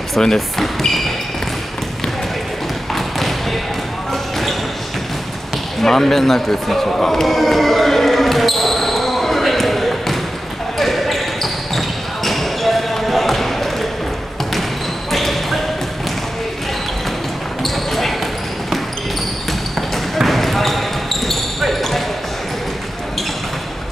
あ基礎練です。まんべんなく打ちましょうか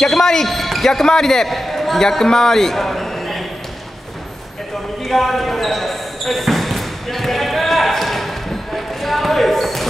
逆回り逆回りで。逆回り。ト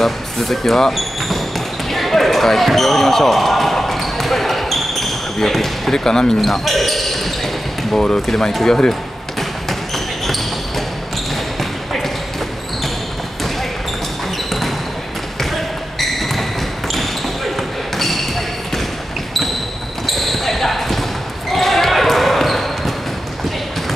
ラップするときは一回首を振りましょう。首を振ってるかなみんな。ボールを受ける前に首を振る。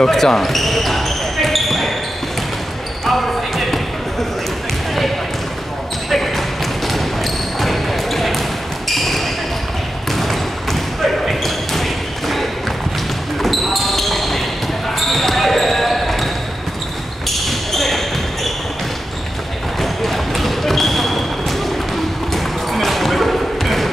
よ福ちゃん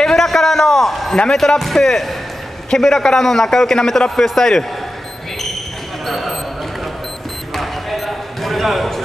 ケブラからのナメトラップケブラからの中受けナメトラップスタイル。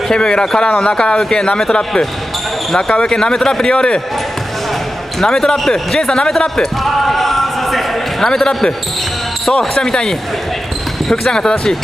ケブラからの中受けナメトラップ。中受けナメトラップリオールナメトラップ。ジェイさんナメトラップ。ナメトラップ。そう福ちゃんみたいに。福ちゃんが正し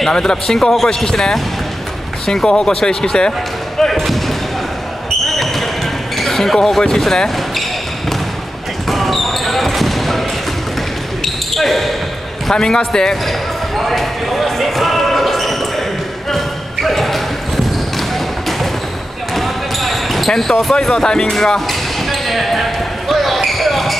い。ナメトラップ進行方向意識してね。進行方向しっかり意識して。進行方向意識してね。タイミング合わせて。ケント遅いぞタイミングが。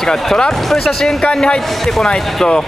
違うトラップした瞬間に入ってこないと。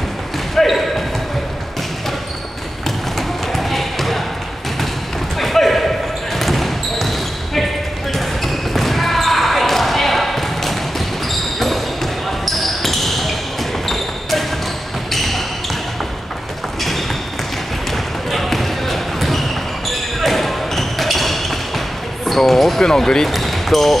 そう奥のグリッド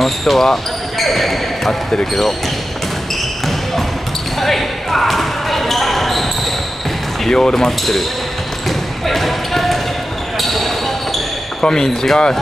の人は合ってるけど。ビオール待ってる。トミー違う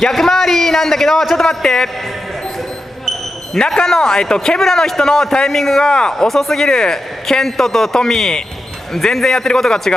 逆回りなんだけどちょっと待って。中の、えっと、ケブラの人のタイミングが遅すぎる。ケントとトミー。全然やってることが違う。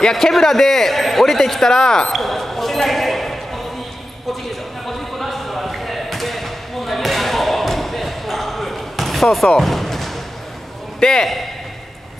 いやケブラで降りてきたらそうそう。で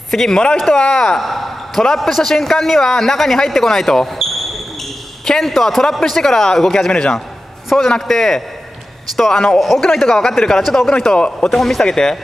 次もらう人はトラップした瞬間には中に入ってこないと。ケントはトラップしてから動き始めるじゃん。そうじゃなくてちょっとあの奥の人が分かってるからちょっと奥の人お手本見せてあげて。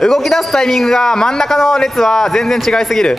動き出すタイミングが真ん中の列は全然違いすぎる。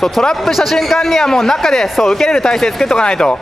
そうトラップした瞬間にはもう中でそう受けれる体勢作っとかないと。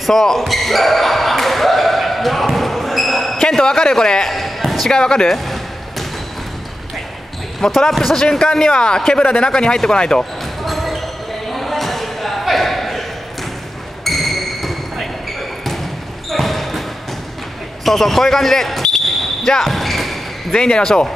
そう。ケント分かる？これ。違い分かる？もうトラップした瞬間にはケブラで中に入ってこないと。そうそうこういう感じで。じゃあ全員でやりましょう。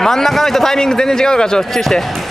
真ん中の人タイミング全然違うからちょっと注意して。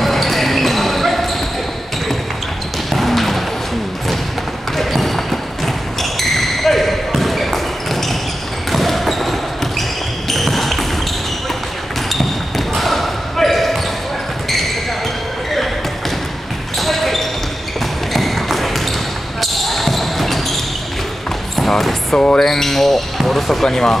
さあ基礎練をおろそかには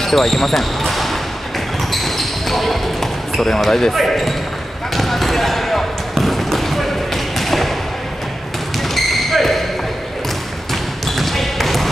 してはいけません。基礎練は大事です。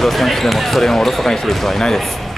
プロ選手でもソ連をおろそかにしてる人はいないです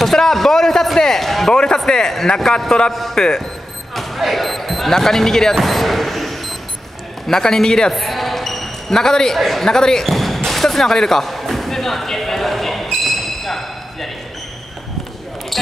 そしたらボール2つでボール2つで中トラップ。中に握るやつ。中に握るやつ。中取り中取り2つ。に分かれるか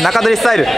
中取りスタイルい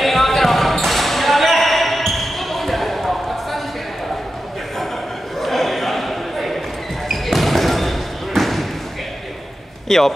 いよ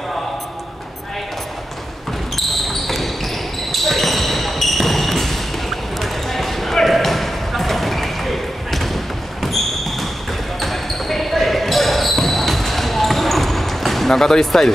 中取りスタイル。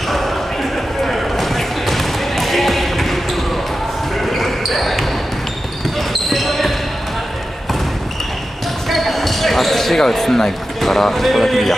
足が映んないからこれだけでいいや。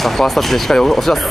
さあファーストタッチでしっかり押し出す。フ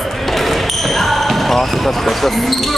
ァーストタッチで押し出す。フ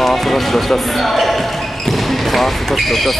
ァーストタッチで押し出す。ファーストタッチで押し出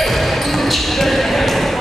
す。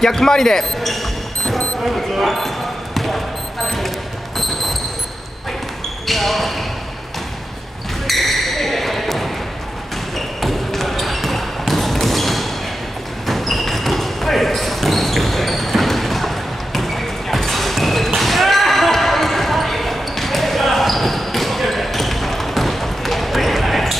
逆回りで。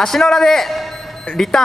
足の裏でリタ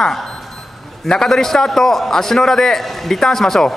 ーン。中取りした後足の裏でリターンしましょう。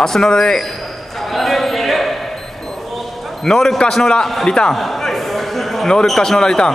足の裏で。ノールック足の裏リターン。ノールック足の裏リター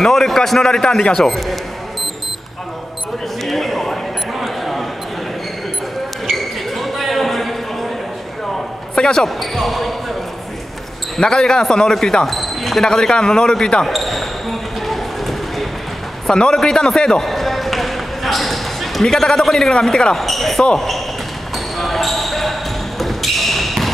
ン。ノールック足の裏リターンでいきましょう。さあ行きましょう。中取りからのそうノールックリターン。で中取りからのノールクリターン。さあノールックリターンの精度。味方がどこにいるのか見てから。そう。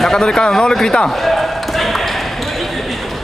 中取りからのノールックリターン。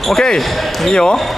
OK いい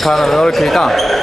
よ中取りからのノールックリターン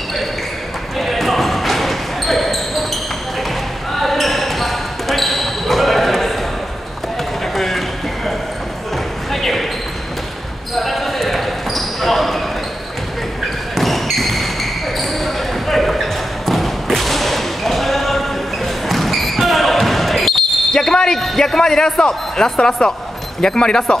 逆回り回りラスト。ラストラスト。逆回りラスト。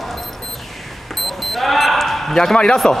逆回りラスト。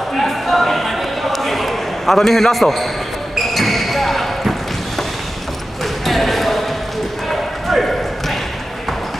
あと2分ラスト。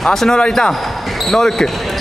足の裏リターン。ノールック。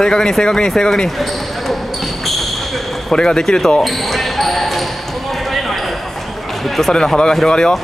正確に正確に正確に。これができるとフットサルの幅が広がるよ。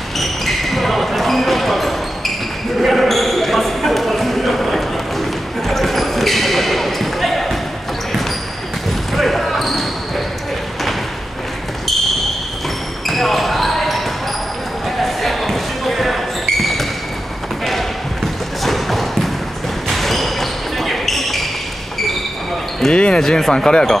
いいねジンさん軽やか。